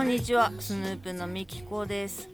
こんにちはスヌープのみきこです。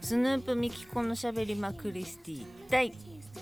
スヌープみきこのしゃべりまクリスティ第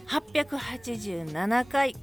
887回。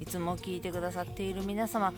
いつも聞いてくださっている皆様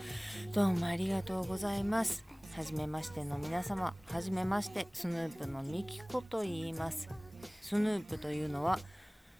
どうもありがとうございます。はじめましての皆様はじめましてスヌープのみきこと言います。スヌープというのは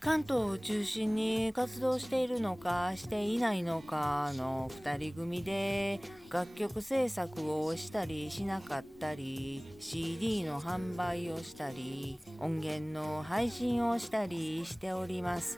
関東を中心に活動しているのかしていないのかの2人組で楽曲制作をしたりしなかったり CD の販売をしたり音源の配信をしたりしております。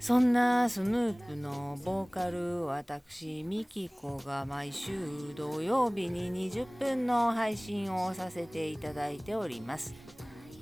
そんなスヌープのボーカル私ミキコが毎週土曜日に20分の配信をさせていただいております。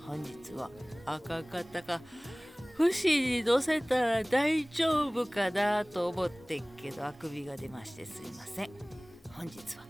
本日は赤かったか。不死に乗せたら大丈夫かなと思ってっけどあくびが出ましてすいません。本日は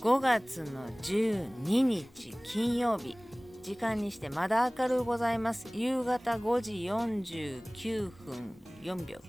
5月の12日金曜日。時間にしてまだ明るうございます。夕方5時49分4秒。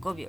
5秒。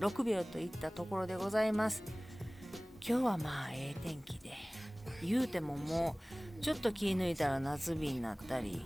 6秒といったところでございます。今日はまあええ天気で。言うてももうちょっと気抜いたら夏日になったり。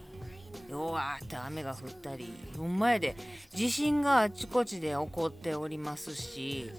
うわーって雨が降ったりほんまやで。地震があちこちで起こっておりますし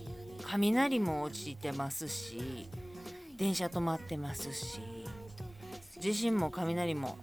雷も落ちてますし電車止まってますし地震も雷も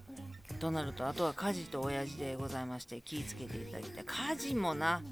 となるとあとは火事と親父でございまして気ぃつけていただきたい火事もな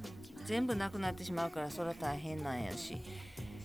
全部なくなってしまうからそれは大変なんやし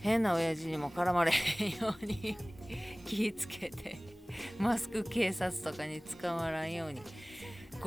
変な親父にも絡まれへんように 気ぃつけて。マスク警察とかに捕まらんように。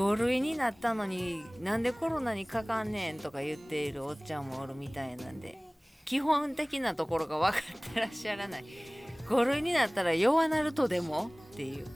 5類になったのになんでコロナにかかんねんとか言っているおっちゃんもおるみたいなんで基本的なところが分かってらっしゃらない。5類になったら弱なるとでもっていう。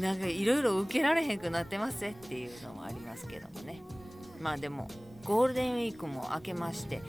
なんかいろいろ受けられへんくなってますっていうのもありますけどもね。まあでもゴールデンウィークも明けまして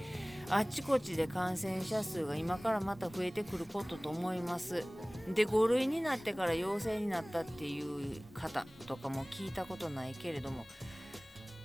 あちこちで感染者数が今からまた増えてくることと思います。で5類になってから陽性になったっていう方とかも聞いたことないけれども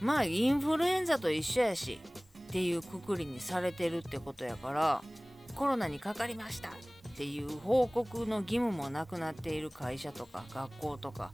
まあインフルエンザと一緒やしっていうくくりにされてるってことやからコロナにかかりましたっていう報告の義務もなくなっている会社とか学校とか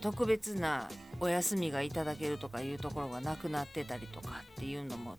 特別なお休みがいただけるとかいうところがなくなってたりとかっていうのも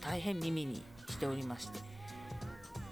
大変耳にしておりまして。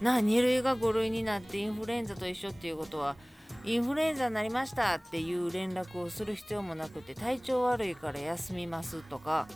な2類が5類になってインフルエンザと一緒っていうことはインフルエンザになりましたっていう連絡をする必要もなくて体調悪いから休みますとか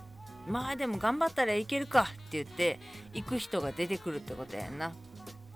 まあでも頑張ったらいけるかって言って行く人が出てくるってことやんな。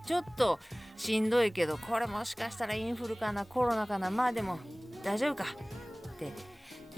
ちょっとしんどいけどこれもしかしたらインフルかなコロナかなまあでも大丈夫かって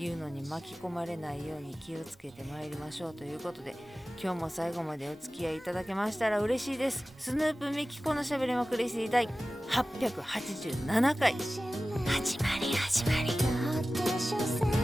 いうのに巻き込まれないように気をつけてまいりましょうということで今日も最後までお付き合いいただけましたら嬉しいです。スヌープミキコのしゃべりまくりし第。887回。始まり始まり。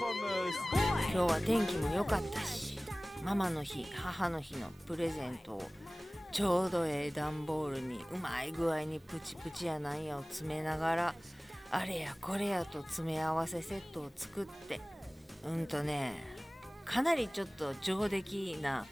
今日は天気も良かったしママの日母の日のプレゼントをちょうどええ段ボールにうまい具合にプチプチやなんやを詰めながらあれやこれやと詰め合わせセットを作ってうんとねかなりちょっと上出来な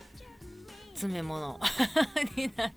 詰め物 になっ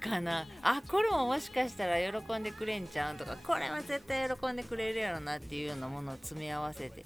たかな。あこれももしかしたら喜んでくれんちゃうとかこれは絶対喜んでくれるやろなっていうようなものを詰め合わせて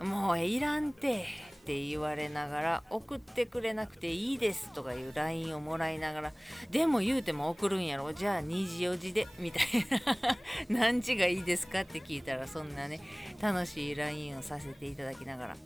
もういらんてって言われながら送ってくれなくていいですとかいう LINE をもらいながらでも言うても送るんやろ。じゃあ2時4時でみたいな。何時がいいですかって聞いたらそんなね楽しい LINE をさせていただきながら。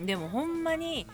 でもほんまに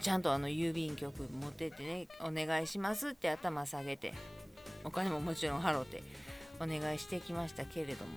ちゃんとあの郵便局持ってってねお願いしますって頭下げてお金ももちろん払ってお願いしてきましたけれども。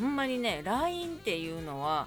ほんまにね LINE っていうのは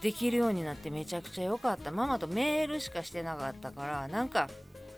できるようになってめちゃくちゃ良かった。ママとメールしかしてなかったからなんか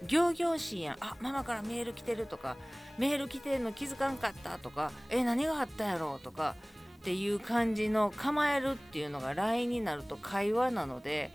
行々しいやん。あママからメール来てるとかメール来てるの気づかんかったとかえ何があったやろうとかっていう感じの構えるっていうのが LINE になると会話なので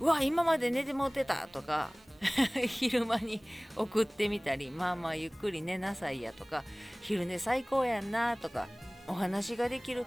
うわ今まで寝てもってたとか 昼間に送ってみたりまあまあゆっくり寝なさいやとか昼寝最高やんなとかお話ができる。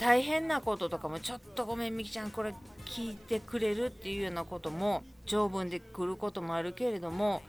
大変なこととかもちょっとごめんみきちゃんこれ聞いてくれるっていうようなことも長文で来ることもあるけれども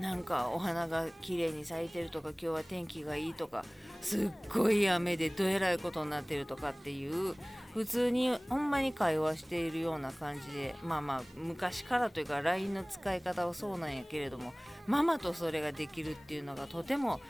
なんかお花が綺麗に咲いてるとか今日は天気がいいとかすっごい雨でどえらいことになってるとかっていう普通にほんまに会話しているような感じでまあまあ昔からというか LINE の使い方はそうなんやけれどもママとそれができるっていうのがとても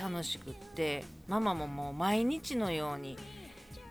楽しくってママももう毎日のように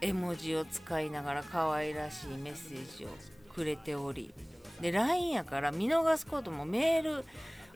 絵文字を使いながら可愛らしいメッセージをくれておりで LINE やから見逃すこともメール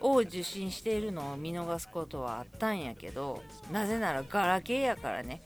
を受信しているのを見逃すことはあったんやけどなぜならガラケーやからね。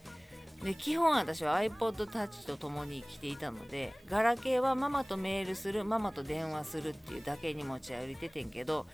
で基本私は iPod Touch と共に生きていたのでガラケーはママとメールするママと電話するっていうだけに持ち歩いててんけど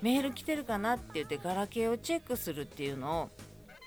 メール来てるかなって言ってガラケーをチェックするっていうのを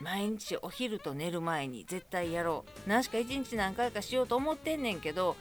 毎日お昼と寝る前に絶対やろう。何しか1日何回かしようと思ってんねんけど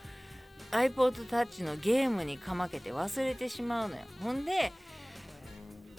iPod Touch のゲームにかまけて忘れてしまうのよ。ほんで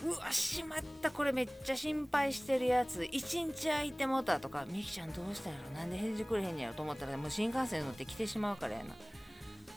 うわしまった。これめっちゃ心配してるやつ。一日空いてもたとか。みきちゃんどうしたんやろ？なんで返事くれへんやろと思ったらもう新幹線乗って来てしまうからやな。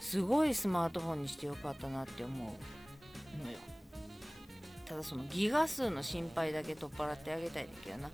すごいスマートフォンにしてよかったなって思うのよ。ただそのギガ数の心配だけ取っ払ってあげたいんだけどな。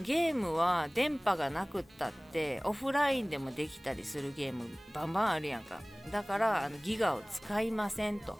ゲームは電波がなくったってオフラインでもできたりするゲームバンバンあるやんか。だからあのギガを使いませんと。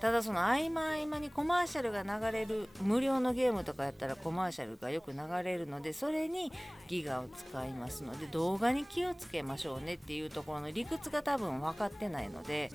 ただその合間合間にコマーシャルが流れる無料のゲームとかやったらコマーシャルがよく流れるのでそれにギガを使いますので動画に気をつけましょうねっていうところの理屈が多分分かってないので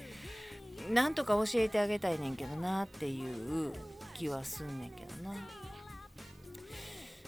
なんとか教えてあげたいねんけどなっていう気はすんねんけどな。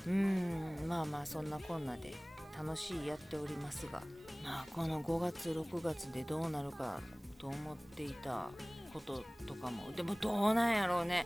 うんまあまあそんなこんなで楽しいやっておりますが。まあこの5月6月でどうなるかと思っていたこととかも。でもどうなんやろうね。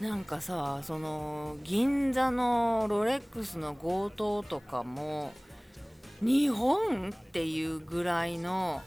なんかさその銀座のロレックスの強盗とかも日本っていうぐらいの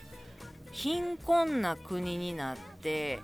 貧困な国になって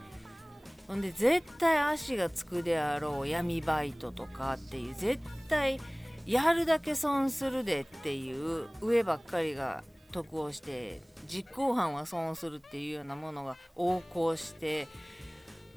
ほんで絶対足がつくであろう闇バイトとかっていう絶対やるだけ損するでっていう上ばっかりが得をして実行犯は損するっていうようなものが横行して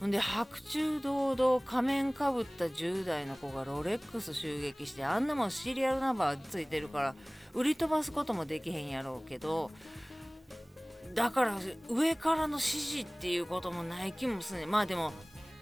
ほんで白昼堂々仮面かぶった10代の子がロレックス襲撃してあんなもんシリアルナンバーついてるから売り飛ばすこともできへんやろうけどだから上からの指示っていうこともない気もするねまあでも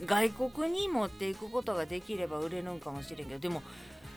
外国に持っていくことができれば売れるんかもしれんけどでも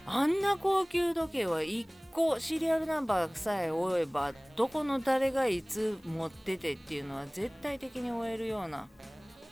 あんな高級時計は1個シリアルナンバーさえ追えばどこの誰がいつ持っててっていうのは絶対的に追えるような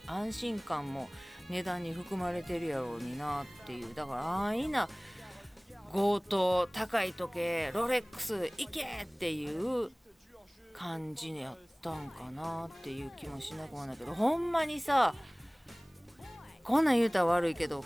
安心感も値段に含まれてるやろうになっていう。だから安易な。強盗高い時計ロレックス行けっていう感じにやったんかなっていう気もしなくもないけどほんまにさこんなん言うたら悪いけど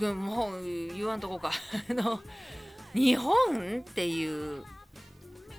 もう言わんとこか。の日本っていう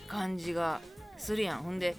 感じがするやん。ほんで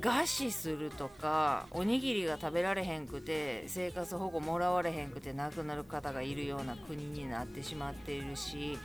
餓死するとかおにぎりが食べられへんくて生活保護もらわれへんくて亡くなる方がいるような国になってしまっているし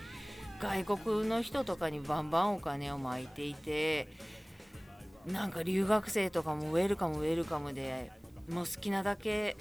外国の人とかにバンバンお金をまいていてなんか留学生とかもウェルカムウェルカムでもう好きなだけ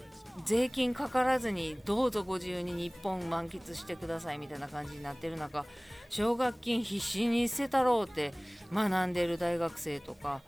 税金かからずにどうぞご自由に日本満喫してくださいみたいな感じになってる中奨学金必死に捨てたろうって学んでる大学生とか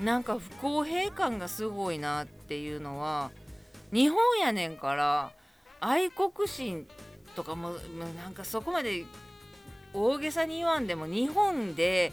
なんか不公平感がすごいなっていうのは日本やねんから愛国心とかもなんかそこまで大げさに言わんでも日本で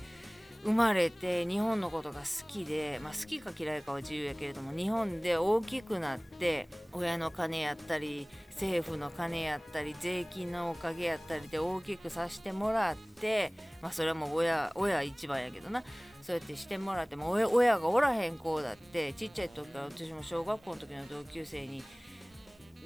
生まれて日本のことが好きで、まあ、好きか嫌いかは自由やけれども日本で大きくなって親の金やったり政府の金やったり税金のおかげやったりで大きくさせてもらって、まあ、それはもう親親一番やけどなそうやってしてもらっても親親がおらへん子だってちっちゃい時から私も小学校の時の同級生に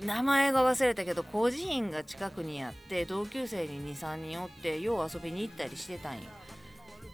名前が忘れたけど孤児院が近くにあって同級生に23人おってよう遊びに行ったりしてたんよ。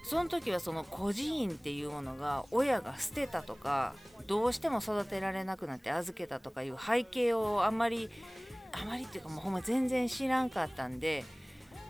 その時はその孤児院っていうものが親が捨てたとかどうしても育てられなくなって預けたとかいう背景をあんまりあまりっていうかもうほんま全然知らんかったんで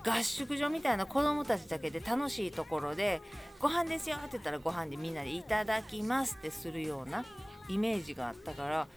合宿所みたいな子供たちだけで楽しいところで「ご飯ですよ」って言ったらご飯でみんなで「いただきます」ってするようなイメージがあったから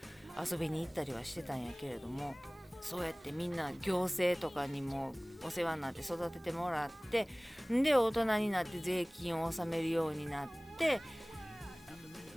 遊びに行ったりはしてたんやけれどもそうやってみんな行政とかにもお世話になって育ててもらってで大人になって税金を納めるようになって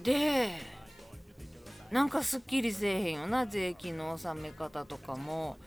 でなんかすっきりせえへんよな税金の納め方とかも。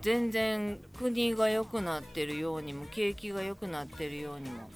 全然国が良くなってるようにも景気が良くなってるようにも。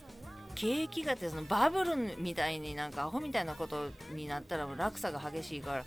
景気がってそのバブルみたいになんかアホみたいなことになったら落差が激しいから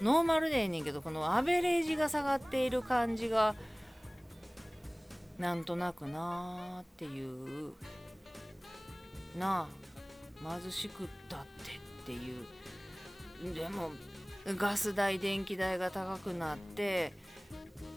ノーマルでええねんけどこのアベレージが下がっている感じがなんとなくなーっていうなあ貧しくったってっていう。でもガス代電気代が高くなって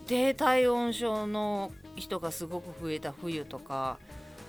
低体温症の人がすごく増えた冬とか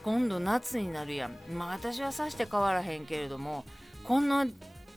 今度夏になるやん。まあ私はさして変わらへんけれどもこんな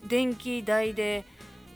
電気代で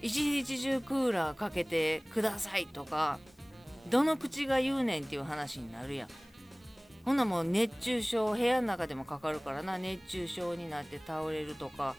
一日中クーラーかけてくださいとかどの口が言うねんっていう話になるやん。ほんなもう熱中症部屋の中でもかかるからな。熱中症になって倒れるとか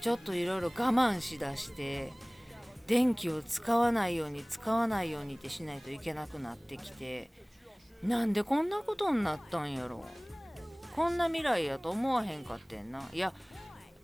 ちょっといろいろ我慢しだして電気を使わないように使わないようにってしないといけなくなってきてなんでこんなことになったんやろ。こんな未来やと思わへんかってんな。いや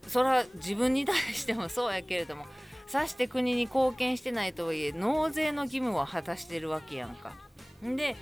そら自分に対してもそうやけれどもさして国に貢献してないとはいえ納税の義務は果たしてるわけやんか。で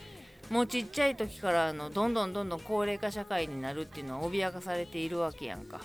もうちっちゃい時からあのどんどんどんどん高齢化社会になるっていうのは脅かされているわけやんか。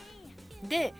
で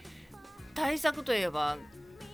対策といえば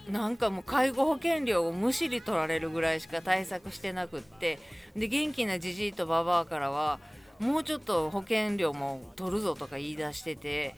なんかもう介護保険料をむしり取られるぐらいしか対策してなくってで元気なじじいとばばあからはもうちょっと保険料も取るぞとか言い出してて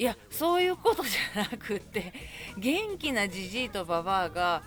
いやそういうことじゃなくって 元気なじじいとばばあが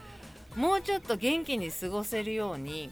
もうちょっと元気に過ごせるように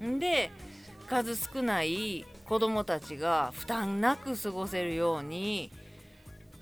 で数少ない子供たちが負担なく過ごせるように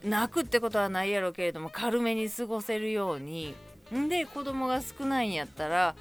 泣くってことはないやろうけれども軽めに過ごせるようにんで子供が少ないんやったら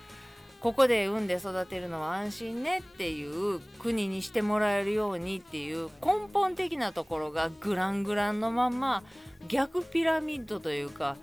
ここで産んで育てるのは安心ねっていう国にしてもらえるようにっていう根本的なところがグラングランのまんま逆ピラミッドというか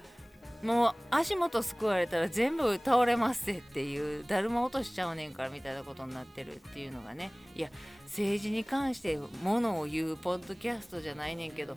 もう足元すくわれたら全部倒れますっていうだるま落としちゃうねんからみたいなことになってるっていうのがね。いや政治に関してものを言うポッドキャストじゃないねんけど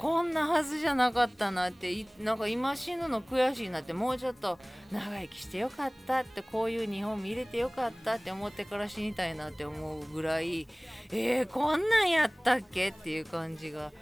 こんなはずじゃなかったなってなんか今死ぬの悔しいなってもうちょっと長生きしてよかったってこういう日本見れてよかったって思ってから死にたいなって思うぐらいえー、こんなんやったっけっていう感じが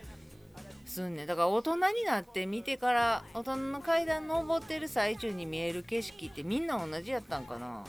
すんねだから大人になって見てから大人の階段登ってる最中に見える景色ってみんな同じやったんかな。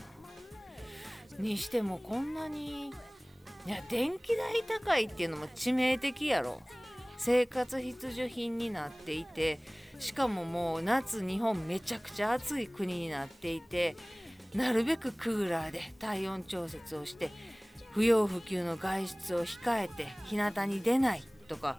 にしてもこんなにいや電気代高いっていうのも致命的やろ。生活必需品になっていてしかももう夏日本めちゃくちゃ暑い国になっていてなるべくクーラーで体温調節をして不要不急の外出を控えて日向に出ないとか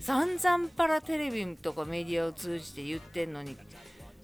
散々パラテレビとかメディアを通じて言ってんのに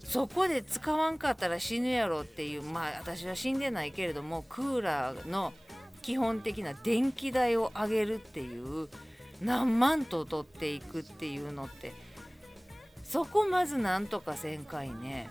そこで使わんかったら死ぬやろっていうまあ私は死んでないけれどもクーラーの基本的な電気代を上げるっていう何万と取っていくっていうのってそこまずなんとかせんかいね。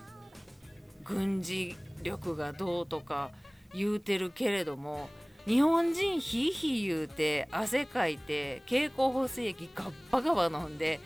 軍事力がどうとか言うてるけれども日本人ひいひい言うて汗かいて経口補水液ガッバガバ飲んで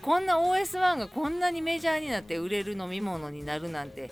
こんな OS1 がこんなにメジャーになって売れる飲み物になるなんて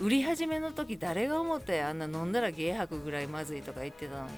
売り始めの時誰が思ったあんな飲んだら芸吐くぐらいまずいとか言ってたのに。っ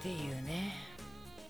ていうね。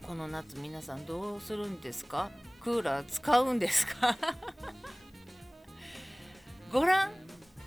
この夏皆さんどうするんですか？クーラー使うんですか？ご覧？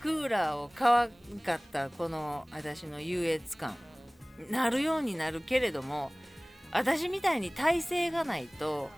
クーラーを買わんかったこの私の優越感。なるようになるけれども私みたいに体勢がないと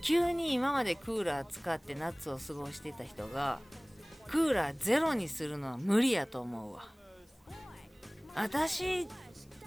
急に今までクーラー使って夏を過ごしてた人がクーラーゼロにするのは無理やと思うわ。私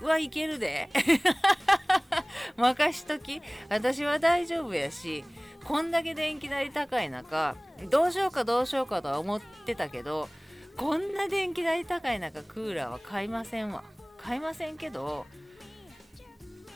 はいけるで。任しとき。私は大丈夫やしこんだけ電気代高い中どうしようかどうしようかとは思ってたけどこんな電気代高い中クーラーは買いませんわ。買いませんけど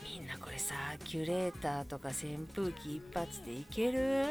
みんなこれサーキュレーターとか扇風機一発でいける？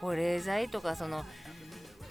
保冷剤とかその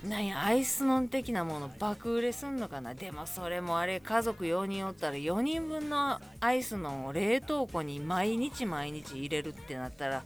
なんやアイスノン的なもの爆売れすんのかな。でもそれもあれ家族4人おったら4人分のアイスノンを冷凍庫に毎日毎日入れるってなったら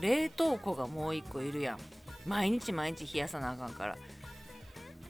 冷凍庫がもう1個いるやん。毎日毎日冷やさなあかんから。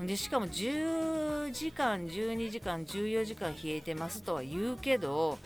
でしかも10時間12時間14時間冷えてますとは言うけど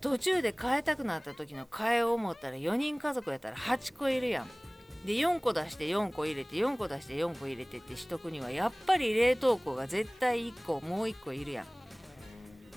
途中で変えたくなった時の替えを思ったら4人家族やったら8個いるやん。で4個出して4個入れて4個出して4個入れてってしとくにはやっぱり冷凍庫が絶対1個もう1個いるやん。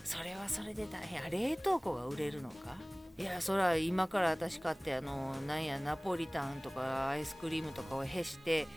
それはそれで大変。冷凍庫が売れるのか？いやそら今から私買ってあのなんやナポリタンとかアイスクリームとかをへして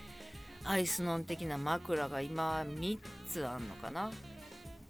アイスノン的な枕が今3つあんのかな？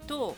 と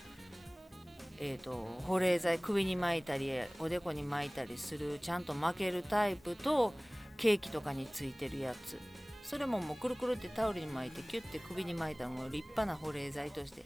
えー、と保冷剤首に巻いたりおでこに巻いたりするちゃんと巻けるタイプとケーキとかについてるやつ。それももうくるくるってタオルに巻いてキュッて首に巻いたらもう立派な保冷剤として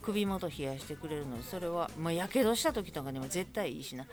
首元冷やしてくれるのでそれはまあやけどした時とかにも絶対いいしな。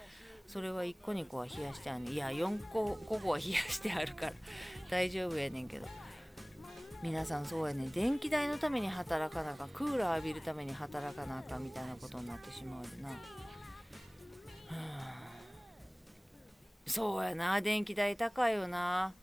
それは1個2個は冷やしてあるいや4個5個は冷やしてあるから大丈夫やねんけど。皆さんそうやね電気代のために働かなかクーラー浴びるために働かなあかんみたいなことになってしまうな、はあ。そうやな電気代高いよな。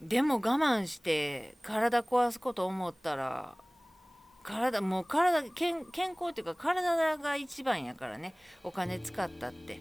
でも我慢して体壊すこと思ったら体もう体健健康っていうか体が一番やからね。お金使ったって。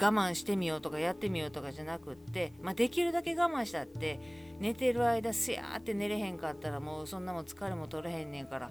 我慢してみようとかやってみようとかじゃなくって、まあ、できるだけ我慢したって。寝てる間すやーって寝れへんかったらもうそんなもん疲れも取れへんねんから。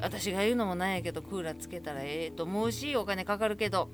私が言うのもなんやけどクーラーつけたらええと思うしお金かかるけど。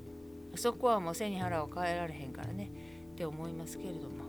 そこはもう背に腹を変えられへんからね。って思いますけれども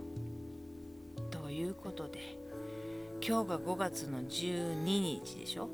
ということで今日が5月の12日でしょ？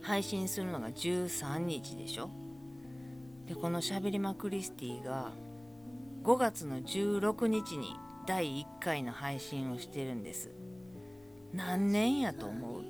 配信するのが13日でしょ？でこのしゃべりまクリスティが5月の16日に第1回の配信をしてるんです。何年やと思う？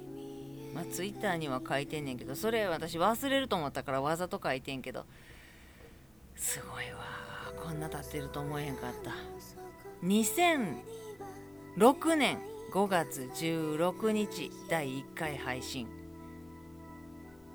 まあツイッターには書いてんねんけどそれ私忘れると思ったからわざと書いてんけどすごいわ。こんな経ってると思えへんかった。2006年5月16日第1回配信。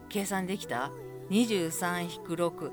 計算できた ?23-6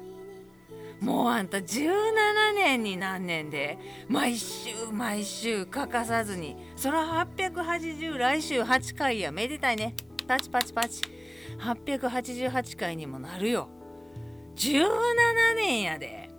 もうあんた17年になんねんで。毎週毎週欠かさずに。そら880来週8回や。めでたいね。パチパチパチ。888回にもなるよ。17年やで。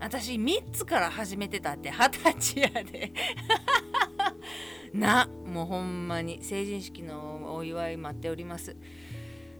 私3つから始めてたって二十歳やで。なもうほんまに成人式のお祝い待っております。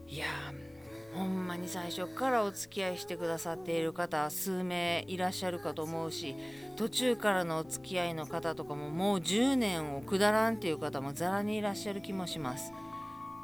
いやほんまに最初からお付き合いしてくださっている方数名いらっしゃるかと思うし途中からのお付き合いの方とかももう10年をくだらんっていう方もざらにいらっしゃる気もします。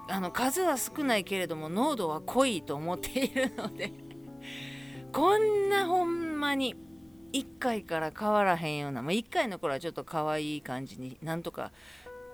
あの数は少ないけれども濃度は濃いと思っているのでこんなほんまに1回から変わらへんような、まあ、1回の頃はちょっと可愛い感じになんとか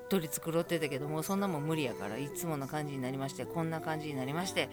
取り繕ってたけどもそんなもん無理やからいつもの感じになりましてこんな感じになりまして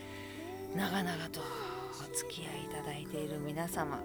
長々とお付き合いいただいている皆様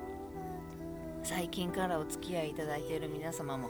最近からお付き合いいただいている皆様も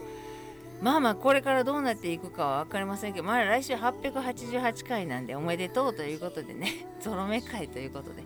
まあまあこれからどうなっていくかは分かりませんけどまあ来週888回なんでおめでとうということでねゾロ目会ということで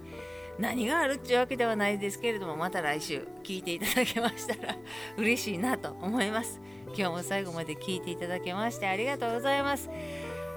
何があるっちゅうわけではないですけれどもまた来週聞いていただけましたら 嬉しいなと思います。今日も最後まで聞いていただけましてありがとうございます。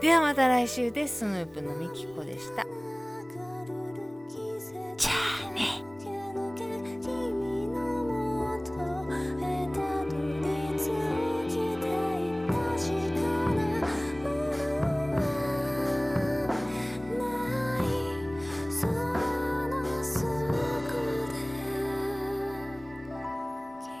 ではまた来週です。スヌープのみきこでした